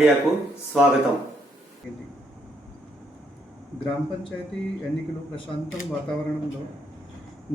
మీడియాకు స్వాగతం. గ్రామ పంచాయతీ ఎన్నికలు ప్రశాంతం వాతావరణంలో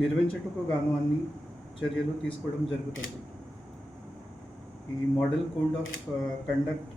నిర్వహించటకు గాను అన్ని చర్యలు తీసుకోవడం జరుగుతుంది. ఈ మోడల్ కోడ్ ఆఫ్ కండక్ట్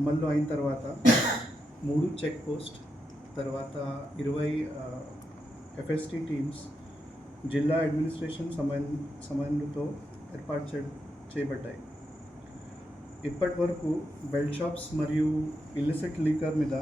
అమల్లో అయిన తర్వాత మూడు చెక్ పోస్ట్ తర్వాత ఇరవై ఎఫ్ఎస్టీ టీమ్స్ జిల్లా అడ్మినిస్ట్రేషన్ సమయం సమన్వయంతో ఏర్పాటు చే చేయబడ్డాయి. ఇప్పటి వరకు బెల్ట్ షాప్స్ మరియు ఇల్లిసిట్ లీకర్ మీద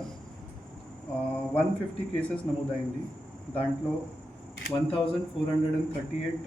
వన్ ఫిఫ్టీ కేసెస్ నమోదైంది. దాంట్లో one thousand four hundred and thirty eight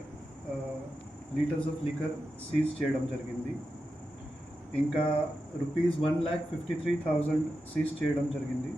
litres of liquor seize చేయడం జరిగింది. ఇంకా rupees one lakh fifty three thousand seize చేయడం జరిగింది.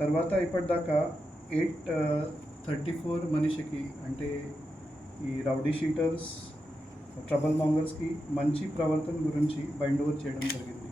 తర్వాత ఇప్పటిదాకా ఎయిట్ థర్టీ ఫోర్ మనిషికి అంటే ఈ రౌడీ షీటర్స్ ట్రబుల్ మాంగర్స్కి మంచి ప్రవర్తన గురించి బైండ్ ఓవర్ చేయడం జరిగింది.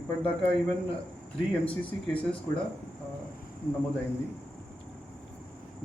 ఇప్పటిదాకా ఈవెన్ త్రీ ఎంసీసీ కేసెస్ కూడా నమోదైంది.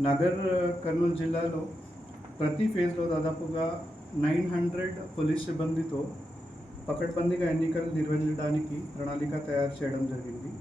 నగర్ కర్నూలు జిల్లాలో ప్రతి ఫేజ్లో దాదాపుగా నైన్ హండ్రెడ్ పోలీస్ సిబ్బందితో పకడ్బందీగా ఎన్నికలు నిర్వహించడానికి ప్రణాళిక తయారు చేయడం జరిగింది.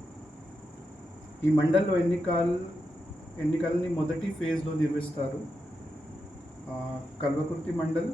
ఈ మండల్లో ఎన్నికలు ఎన్నికల్ని మొదటి ఫేజ్లో నిర్వహిస్తారు కల్వకుర్తి మండల్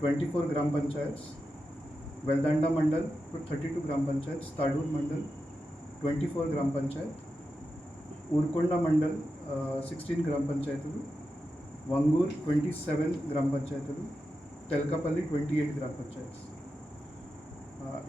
ట్వంటీ ఫోర్ గ్రామ పంచాయత్స్ వెల్దండ మండల్ థర్టీ టూ గ్రామ పంచాయత్స్ తాడూర్ మండల్ ట్వంటీ ఫోర్ గ్రామ పంచాయత్ ఊర్కొండ మండల్ సిక్స్టీన్ గ్రామ పంచాయతీలు వంగూర్ ట్వంటీ సెవెన్ గ్రామ పంచాయతీలు తెల్కపల్లి ట్వంటీ ఎయిట్ గ్రామ పంచాయత్స్.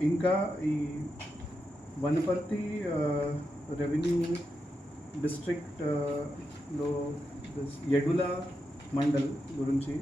ఇంకా ఈ వనపర్తి రెవెన్యూ డిస్ట్రిక్ట్లో this మండల్ గురించి.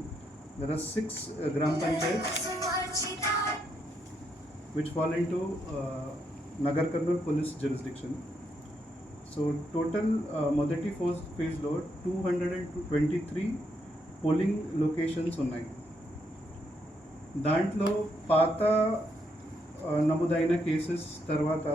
దర్ ఆర్ సిక్స్ గ్రామ panchayats which fall into uh, Nagar Karnool police jurisdiction. So total uh, మొదటి ఫోర్స్ ఫేజ్లో two hundred and twenty three polling locations ఉన్నాయి. దాంట్లో పాత uh, నమోదైన కేసెస్ తర్వాత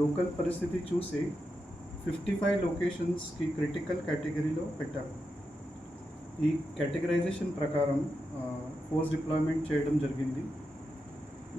లోకల్ పరిస్థితి చూసి ఫిఫ్టీ ఫైవ్ లొకేషన్స్కి క్రిటికల్ కేటగిరీలో పెట్టారు ఈ కేటగరైజేషన్ ప్రకారం ఫోర్స్ డిప్లాయ్మెంట్ చేయడం జరిగింది.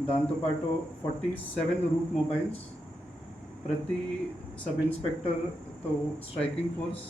దాంతోపాటు ఫార్టీ సెవెన్ రూట్ మొబైల్స్ ప్రతి సబ్ ఇన్స్పెక్టర్తో స్ట్రైకింగ్ ఫోర్స్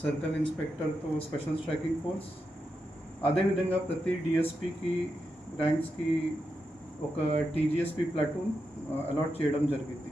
సర్కిల్ ఇన్స్పెక్టర్తో స్పెషల్ స్ట్రైకింగ్ ఫోర్స్ అదేవిధంగా ప్రతి డిఎస్పికి ర్యాంక్స్కి ఒక టీజీఎస్పి ప్లాటూన్ అలాట్ చేయడం జరిగింది.